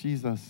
Jesus.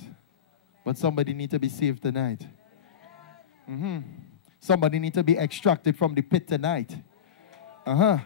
But somebody need to be saved tonight. Mm-hmm. Somebody need to be extracted from the pit tonight. Uh-huh.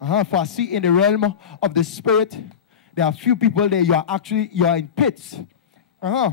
Uh-huh. For I see in the realm of the spirit, there are few people there. You are actually you are in pits. Uh-huh.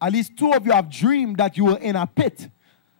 At least two of you have dreamed that you were in a pit.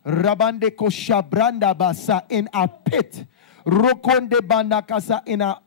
Rabande koshabranda basa in a pit. Rokonde bandakasa in a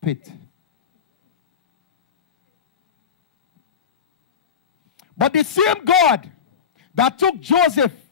pit. But the same God that took Joseph.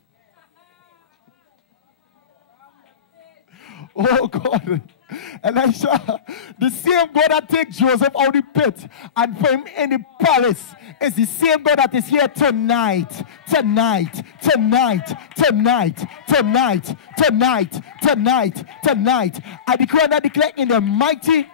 Oh God. Elisha, the same God that takes Joseph out of the pit and put him in the palace is the same God that is here tonight, tonight, tonight, tonight, tonight, tonight, tonight, tonight. I declare and I declare in the mighty,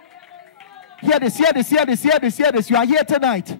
hear this, hear this, hear this, hear this, hear this. You are here tonight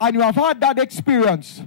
and you have had that experience.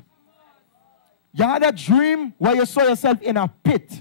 You had a dream where you saw yourself in a pit.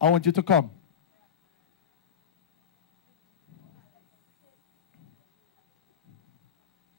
I want you to come.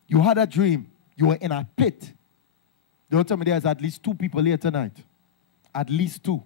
You had a dream. You were in a pit. Don't tell me there's at least two people here tonight. At least two.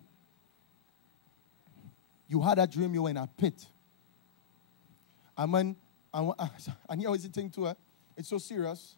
You had a dream you were in a pit. And when, and, and here was the thing too, eh? It's so serious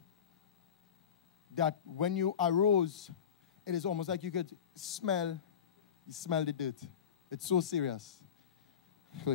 that when you arose, it is almost like you could smell, you smell the dirt. It's so serious.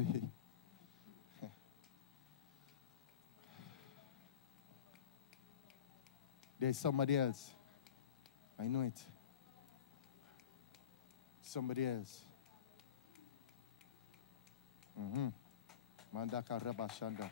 There's somebody else. I know it. Somebody else. Mm-hmm. Mandaka Rabashanda.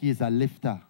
He is a lifter.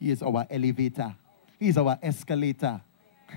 He is our elevator. He is our escalator.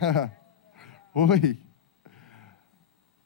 Oi.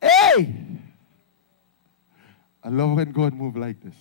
Hey! I love when God move like this.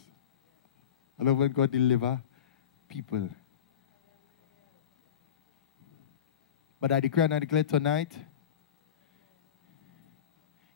I love when God deliver people. But I declare and I declare tonight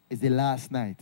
is the last night.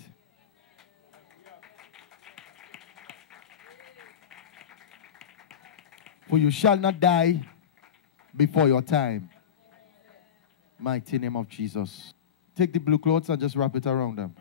For you shall not die before your time. Mighty name of Jesus. Take the blue clothes and just wrap it around them.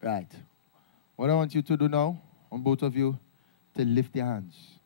Right. What I want you to do now, on both of you, to lift your hands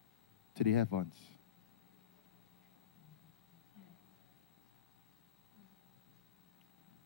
to the heavens.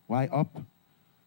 Why up?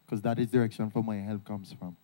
Because that is direction from where help comes from.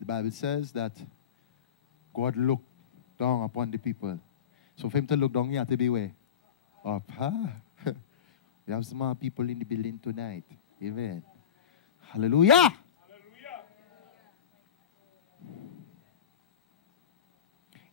The Bible says that God looked down upon the people. So for him to look down, he had to be where? Up. Huh? we have small people in the building tonight. Amen. Hallelujah. Hallelujah.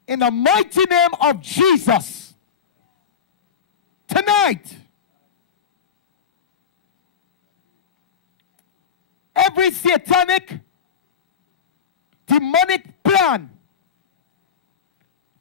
In the mighty name of Jesus, tonight, every satanic, demonic plan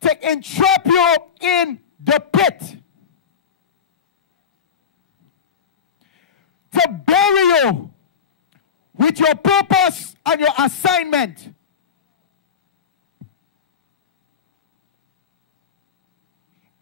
to entrap you in the pit, to bury you with your purpose and your assignment.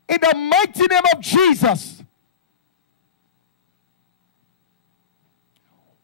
In the mighty name of Jesus.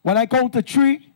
When I count to three,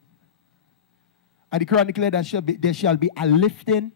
I declare and declare that shall be, there shall be a lifting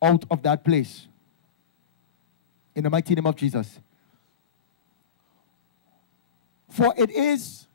out of that place. In the mighty name of Jesus. For it is,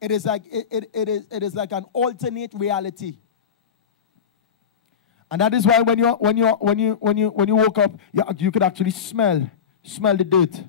it is like it, it, it is it is like an alternate reality. And that is why when you when you when you when you when you woke up, you, you could actually smell smell the dirt.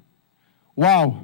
Wow.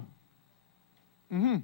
Mm-hmm.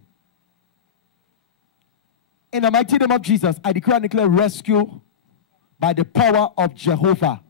In the mighty name of Jesus, I declare and declare rescue by the power of Jehovah.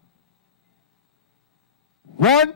One,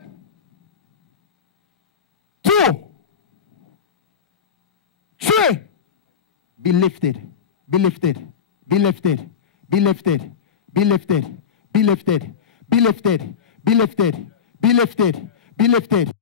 two, three. Be lifted, be lifted, be lifted, be lifted, be lifted, be lifted, be lifted, be lifted, be lifted, be lifted.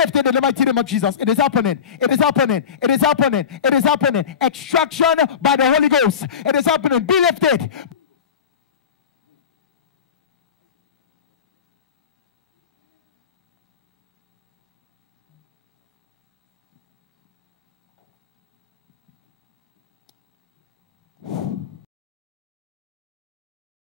Lifted in the mighty name of Jesus. It is happening. It is happening. It is happening. It is happening. Extraction by the Holy Ghost. It is happening. Be lifted.